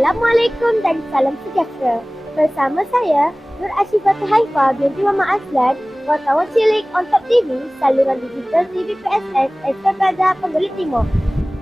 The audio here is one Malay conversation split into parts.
Assalamualaikum dan salam sejahtera. Bersama saya, Nur Asyifatul Haifa binti Muhammad Aslan, wartawan cilik on Top TV, saluran digital TV PSS, Eskapeda Penggelit Timur.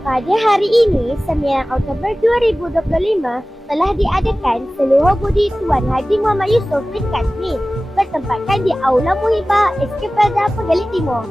Pada hari ini, 9 Oktober 2025, telah diadakan seluruh budi Tuan Haji Muhammad Yusof bin Kasmi bertempatkan di Aula Muhibah Eskapeda Penggelit Timur.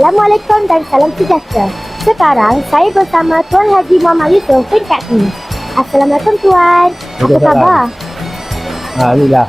Assalamualaikum dan salam sejahtera. Sekarang saya bersama Tuan Haji Muhammad Yusof peringkat ini. Assalamualaikum Tuan. Apa khabar? Alhamdulillah.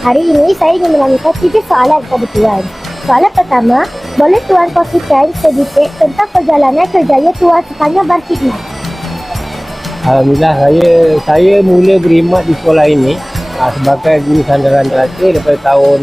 Hari ini saya ingin menanyakan tiga soalan kepada Tuan. Soalan pertama, boleh Tuan kongsikan sedikit tentang perjalanan kerjaya Tuan sepanjang berkhidmat? Alhamdulillah saya saya mula berkhidmat di sekolah ini uh, sebagai guru sandaran terakhir daripada tahun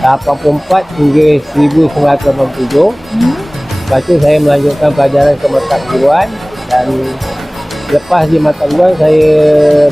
1984 hingga 1987. Hmm. Lepas tu saya melanjutkan pelajaran ke mata dan lepas di mata saya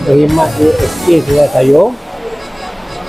berkhidmat di SK Sungai Sayong.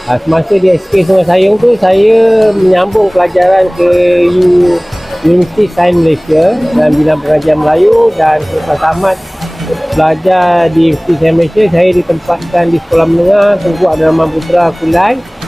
Uh, semasa di SK Sungai Sayong tu saya menyambung pelajaran ke U Universiti Sains Malaysia dalam bidang pengajian Melayu dan selepas tamat belajar di Universiti Sains Malaysia saya ditempatkan di sekolah menengah Tengku Abdul Rahman Putra Kulai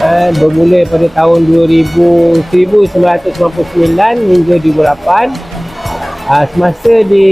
uh, bermula pada tahun 2000 1999 hingga 2008 uh, semasa di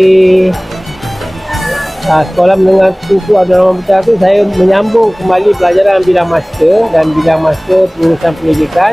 uh, sekolah menengah Tengku Abdul Rahman Putra tu saya menyambung kembali pelajaran bidang master dan bidang master pengurusan pendidikan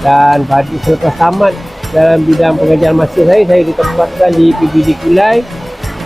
dan pada selepas tamat dalam bidang pengajaran master saya saya ditempatkan di PPD Kulai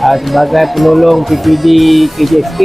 uh, sebagai penolong PPD KJSK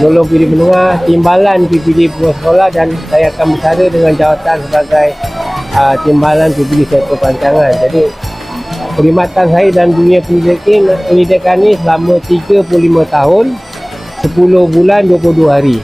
penolong PPD menengah timbalan PPD pengurusan sekolah dan saya akan bersara dengan jawatan sebagai uh, timbalan PPD sektor perancangan jadi perkhidmatan saya dalam dunia pendidikan pendidikan ni selama 35 tahun 10 bulan 22 hari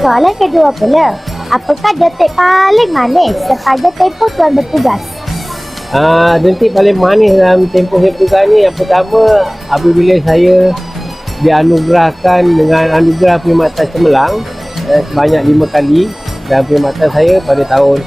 Soalan kedua pula, apakah detik paling manis sepanjang tempoh Tuan bertugas? Ah, detik paling manis dalam tempoh saya bertugas ni yang pertama apabila saya dianugerahkan dengan anugerah perkhidmatan cemerlang eh, sebanyak lima kali dan perkhidmatan saya pada tahun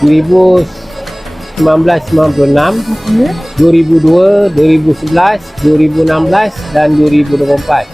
1996, Hmm. 2002, 2011, 2016 dan 2024.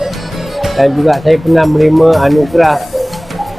Dan juga saya pernah menerima anugerah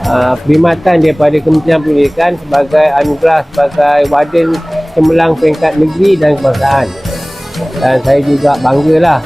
uh, perkhidmatan daripada Kementerian Pendidikan sebagai anugerah sebagai warden cemerlang peringkat negeri dan kebangsaan. Dan saya juga banggalah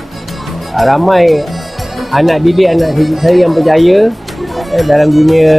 uh, ramai anak didik anak didik saya yang berjaya eh, dalam dunia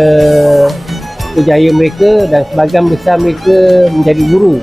kerjaya mereka dan sebagian besar mereka menjadi guru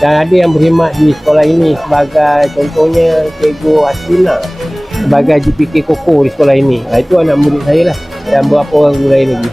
dan ada yang berkhidmat di sekolah ini sebagai contohnya Cikgu Aslina sebagai GPK Koko di sekolah ini. Ha, itu anak murid saya lah dan beberapa orang lain lagi.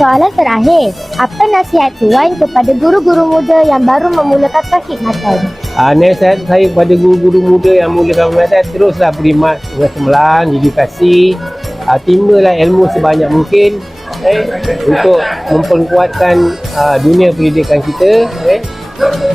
Soalan terakhir, apa nasihat Tuan kepada guru-guru muda yang baru memulakan perkhidmatan? Ha, nasihat saya kepada guru-guru muda yang mulakan pengajian teruslah berkhidmat dengan cemerlang, edukasi, ha, timbalah ilmu sebanyak mungkin eh, untuk memperkuatkan ha, dunia pendidikan kita eh.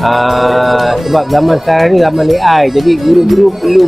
Ah, sebab zaman sekarang ni zaman AI jadi guru-guru perlu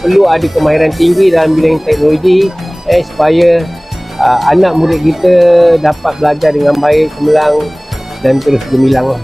perlu ada kemahiran tinggi dalam bidang teknologi eh supaya ah, anak murid kita dapat belajar dengan baik cemerlang dan terus gemilang lah.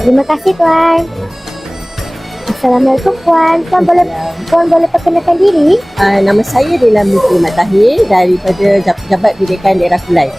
Terima kasih Tuan. Assalamualaikum Puan. Puan boleh Puan boleh perkenalkan diri? Uh, nama saya Dila Mukti Mat Tahir daripada Jab- Jabat Pendidikan Daerah Kulai.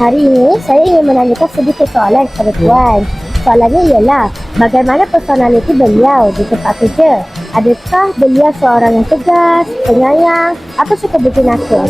Hari ini saya ingin menanyakan sedikit soalan kepada Tuan. Soalannya ialah, bagaimana personaliti beliau di tempat kerja? Adakah beliau seorang yang tegas, penyayang, atau suka bikin nakal?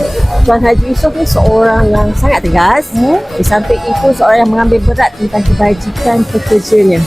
Tuan Haji Yusof ni seorang yang sangat tegas. Hmm? Di samping itu seorang yang mengambil berat tentang kebajikan pekerjanya.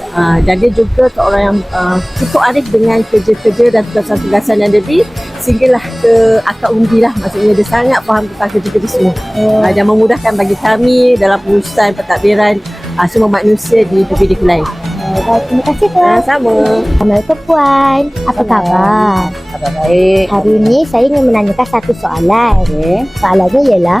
Uh, dan dia juga seorang yang uh, cukup arif dengan kerja-kerja dan tugasan-tugasan yang dia beri sehinggalah ke akar undi lah maksudnya dia sangat faham tentang kerja-kerja semua Oh, uh, dan memudahkan bagi kami dalam pengurusan pentadbiran uh, semua manusia di PPD Kulai. baik, terima kasih Tuan. sama Assalamualaikum Puan. Apa khabar? Khabar baik. Hari ini saya ingin menanyakan satu soalan. Okay. Soalannya ialah,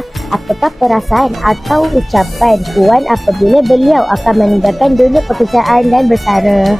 apakah perasaan atau ucapan Puan apabila beliau akan meninggalkan dunia pekerjaan dan bersara?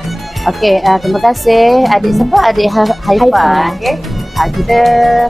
Okey, uh, terima kasih adik siapa? Adik Ha- Haifa. Haifa. Okey. Uh, kita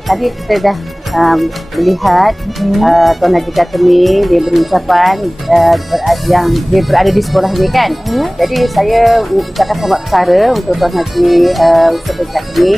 tadi kita dah um, melihat Hmm. uh, Tuan Haji Katemi dia berucapan uh, ber- yang dia berada di sekolah ni kan. Hmm. Jadi saya ucapkan selamat bersara untuk Tuan Haji uh, Ustaz Katemi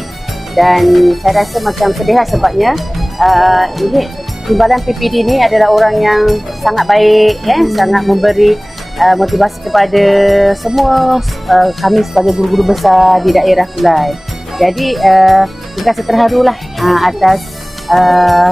dan saya rasa macam sedih lah sebabnya uh, ini Timbalan PPD ni adalah orang yang sangat baik ya, Hmm. sangat memberi uh, motivasi kepada semua uh, kami sebagai guru-guru besar di daerah Kulai. Jadi uh, kita rasa terharulah uh, atas uh,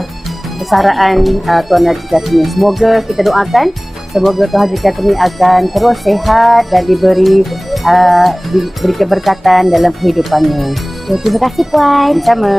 persaraan uh, Tuan Haji Katmi. Semoga kita doakan semoga Tuan Haji Katmi akan terus sehat dan diberi uh, diberi keberkatan dalam kehidupannya. Ya, terima kasih Puan. Sama.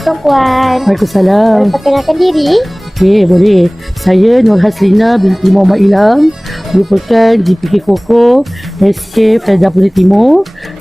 Tuan Puan. Waalaikumsalam. Perkenalkan diri? Okey, boleh. Saya Nur Haslina binti Muhammad Ilham merupakan GPK Koko SK Fedah Pulau Timur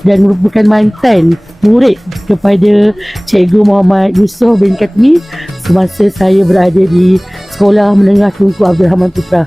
dan merupakan mantan murid kepada Cikgu Muhammad Yusof bin Katmi semasa saya berada di Sekolah Menengah Tunku Abdul Rahman Putra.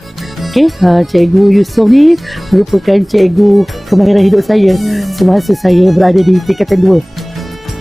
Okey, uh, Cikgu Yusof ni merupakan cikgu kemahiran hidup saya semasa saya berada di tingkatan 2.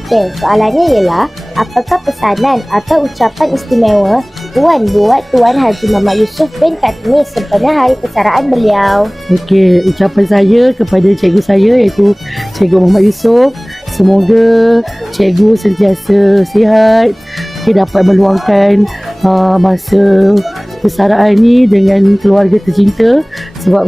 Okey, soalannya ialah apakah pesanan atau ucapan istimewa Puan buat Tuan Haji Muhammad Yusof bin Katmi sempena hari persaraan beliau? Okey, ucapan saya kepada cikgu saya iaitu Cikgu Muhammad Yusof. Semoga cikgu sentiasa sihat, okay, dapat meluangkan uh, masa persaraan ini dengan keluarga tercinta sebab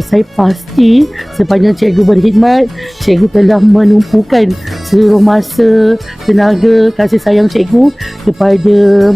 saya pasti sepanjang cikgu berkhidmat, cikgu telah menumpukan seluruh masa, tenaga, kasih sayang cikgu kepada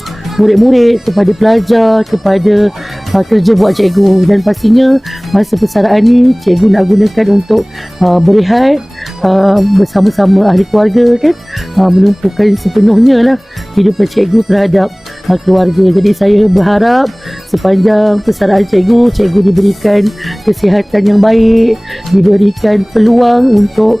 murid-murid, kepada pelajar, kepada uh, kerja buat cikgu. Dan pastinya masa persaraan ni cikgu nak gunakan untuk uh, berehat uh, bersama-sama ahli keluarga kan? Uh, menumpukan sepenuhnya lah hidupan cikgu terhadap uh, keluarga. Jadi saya berharap sepanjang persaraan cikgu cikgu diberikan kesihatan yang baik diberikan peluang untuk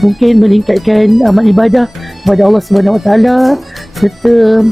mungkin meningkatkan amal ibadah kepada Allah Subhanahu Wa Taala serta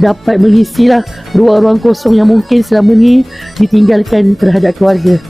dapat mengisilah ruang-ruang kosong yang mungkin selama ni ditinggalkan terhadap keluarga.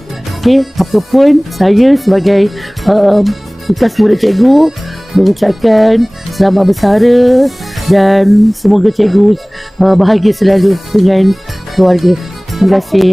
Okey, apapun saya sebagai uh, bekas murid cikgu mengucapkan selamat bersara dan semoga cikgu uh, bahagia selalu dengan keluarga. Terima kasih.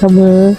Sama.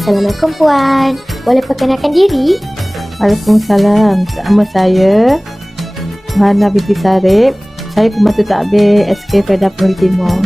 Assalamualaikum Puan. Boleh perkenalkan diri? Waalaikumsalam. Nama saya Hana binti Sarip. Saya pembantu takbir SK Fedah Pulau Timur.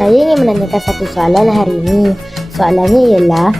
Saya ingin menanyakan satu soalan hari ini. Soalannya ialah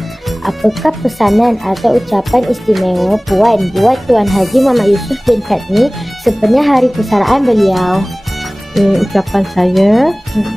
apakah pesanan atau ucapan istimewa Puan buat Tuan Haji Muhammad Yusof bin Katmi sempena hari persaraan beliau? Okay, ucapan saya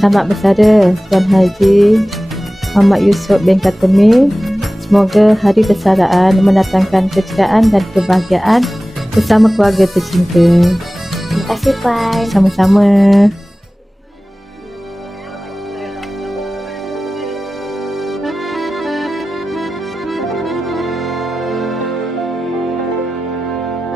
selamat bersara Tuan Haji Muhammad Yusof bin Katemi. Semoga hari persaraan mendatangkan keceriaan dan kebahagiaan bersama keluarga tercinta. Terima kasih Puan. Sama-sama.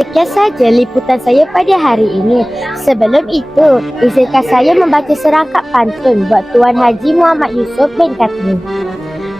Sekian saja liputan saya pada hari ini. Sebelum itu, izinkan saya membaca serangkap pantun buat Tuan Haji Muhammad Yusof bin Katmi.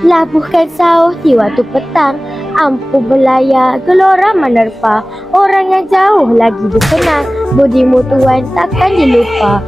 Labuhkan sauh di waktu petang, ampu belayar, gelora menerpa. Orang yang jauh lagi dikenal, budimu Tuan takkan dilupa.